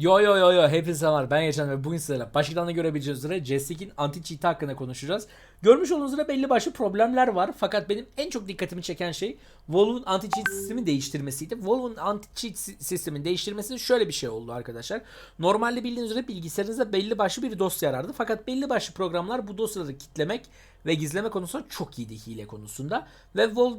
Yo yo yo yo hepinize selamlar ben Yaşan ve bugün sizlerle başlıktan da görebileceğiniz üzere Jessik'in anti cheat hakkında konuşacağız. Görmüş olduğunuz üzere belli başlı problemler var fakat benim en çok dikkatimi çeken şey Valve'un anti cheat sistemi değiştirmesiydi. Valve'un anti cheat si- sistemin değiştirmesi şöyle bir şey oldu arkadaşlar. Normalde bildiğiniz üzere bilgisayarınızda belli başlı bir dosya arardı fakat belli başlı programlar bu dosyaları kitlemek ve gizleme konusunda çok iyiydi hile konusunda. Ve Valve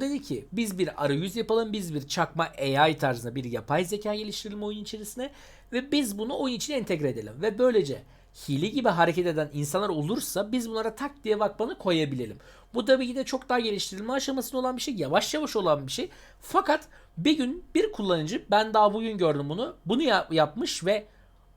dedi ki biz bir arayüz yapalım, biz bir çakma AI tarzında bir yapay zeka geliştirelim oyun içerisine ve biz bunu oyun içine entegre edelim. Ve böylece hile gibi hareket eden insanlar olursa biz bunlara tak diye vakbanı koyabilelim. Bu tabii ki de çok daha geliştirilme aşamasında olan bir şey, yavaş yavaş olan bir şey. Fakat bir gün bir kullanıcı, ben daha bugün gördüm bunu, bunu ya- yapmış ve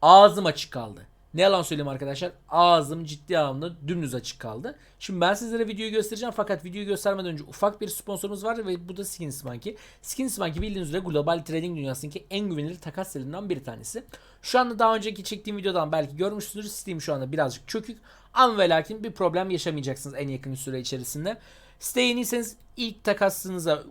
ağzım açık kaldı. Ne yalan söyleyeyim arkadaşlar. Ağzım ciddi anlamda dümdüz açık kaldı. Şimdi ben sizlere videoyu göstereceğim fakat videoyu göstermeden önce ufak bir sponsorumuz var ve bu da Skins Monkey. Skins Monkey bildiğiniz üzere global trading dünyasındaki en güvenilir takas sitelerinden bir tanesi. Şu anda daha önceki çektiğim videodan belki görmüşsünüzdür. Steam şu anda birazcık çökük. Ama ve lakin bir problem yaşamayacaksınız en yakın süre içerisinde. Siteye yeniyseniz ilk takasınıza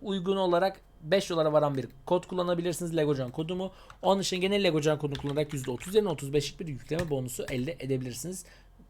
uygun olarak 5 dolara varan bir kod kullanabilirsiniz. Legocan kodumu. Onun için genel Legocan kodunu kullanarak %30 yerine 35'lik bir yükleme bonusu elde edebilirsiniz.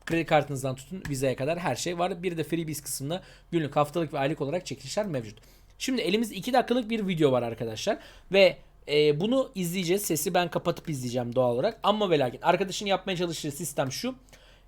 Kredi kartınızdan tutun vizeye kadar her şey var. Bir de freebies kısmında günlük, haftalık ve aylık olarak çekilişler mevcut. Şimdi elimizde 2 dakikalık bir video var arkadaşlar. Ve e, bunu izleyeceğiz. Sesi ben kapatıp izleyeceğim doğal olarak. Ama ve lakin arkadaşın yapmaya çalıştığı sistem şu.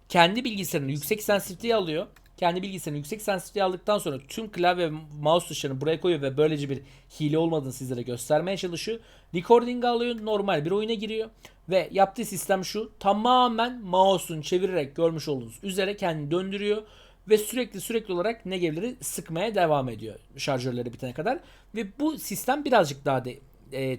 Kendi bilgisayarını yüksek sensitiviteye alıyor. Kendi bilgisayarını yüksek sensitiviteye aldıktan sonra tüm klavye ve mouse tuşlarını buraya koyuyor ve böylece bir hile olmadığını sizlere göstermeye çalışıyor. Recording alıyor, normal bir oyuna giriyor ve yaptığı sistem şu. Tamamen mouse'un çevirerek görmüş olduğunuz üzere kendini döndürüyor ve sürekli sürekli olarak negevleri sıkmaya devam ediyor şarjörleri bitene kadar ve bu sistem birazcık daha de, e,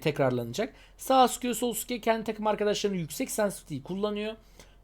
tekrarlanacak. Sağ sıkıyor, sol sıkıyor. Kendi takım arkadaşlarının yüksek sensitivity'yi kullanıyor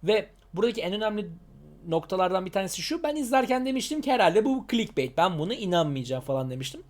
ve buradaki en önemli noktalardan bir tanesi şu. Ben izlerken demiştim ki herhalde bu clickbait. Ben buna inanmayacağım falan demiştim.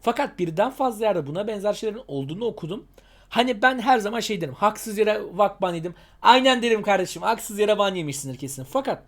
Fakat birden fazla yerde buna benzer şeylerin olduğunu okudum. Hani ben her zaman şey derim. Haksız yere vakban yedim. Aynen derim kardeşim. Haksız yere ban yemişsindir kesin. Fakat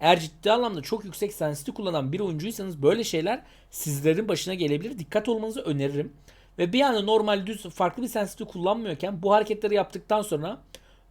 eğer ciddi anlamda çok yüksek sensitivity kullanan bir oyuncuysanız böyle şeyler sizlerin başına gelebilir. Dikkat olmanızı öneririm. Ve bir anda normal düz farklı bir sensitivity kullanmıyorken bu hareketleri yaptıktan sonra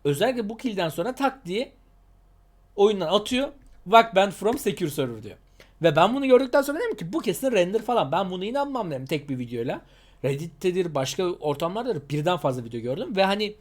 özellikle bu kill'den sonra tak diye oyundan atıyor. Ben from secure server diyor. Ve ben bunu gördükten sonra dedim ki bu kesin render falan. Ben buna inanmam dedim tek bir videoyla. Reddit'tedir başka ortamlarda birden fazla video gördüm. Ve hani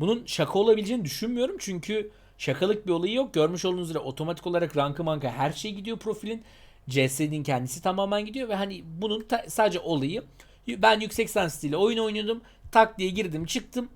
bunun şaka olabileceğini düşünmüyorum. Çünkü şakalık bir olayı yok. Görmüş olduğunuz üzere otomatik olarak rankı manka her şey gidiyor profilin. CS'nin kendisi tamamen gidiyor. Ve hani bunun sadece olayı ben yüksek sensitiyle oyun oynuyordum. Tak diye girdim çıktım.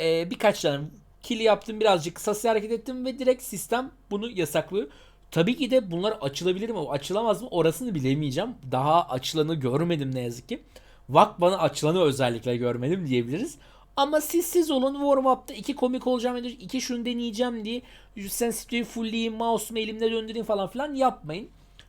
Ee, birkaç tane kill yaptım birazcık kısası hareket ettim ve direkt sistem bunu yasaklıyor. Tabii ki de bunlar açılabilir mi? Açılamaz mı? Orasını bilemeyeceğim. Daha açılanı görmedim ne yazık ki. Vak bana açılanı özellikle görmedim diyebiliriz. Ama siz siz olun warm up'ta iki komik olacağım da iki şunu deneyeceğim diye sensitivity'yi fullleyeyim, mouse'umu elimde döndüreyim falan filan yapmayın.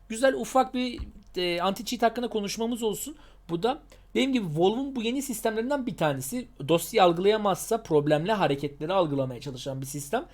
Güzel ufak bir e, anti cheat hakkında konuşmamız olsun. Bu da benim gibi Valve'un bu yeni sistemlerinden bir tanesi. Dosyayı algılayamazsa problemli hareketleri algılamaya çalışan bir sistem.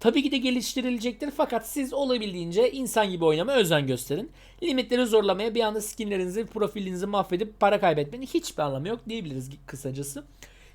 Tabii ki de geliştirilecektir fakat siz olabildiğince insan gibi oynamaya özen gösterin. Limitleri zorlamaya bir anda skinlerinizi, profilinizi mahvedip para kaybetmenin hiçbir anlamı yok diyebiliriz kısacası.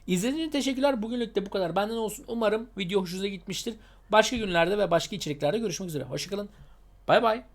İzlediğiniz için teşekkürler. Bugünlük de bu kadar. Benden olsun. Umarım video hoşunuza gitmiştir. Başka günlerde ve başka içeriklerde görüşmek üzere. Hoşçakalın. Bay bay.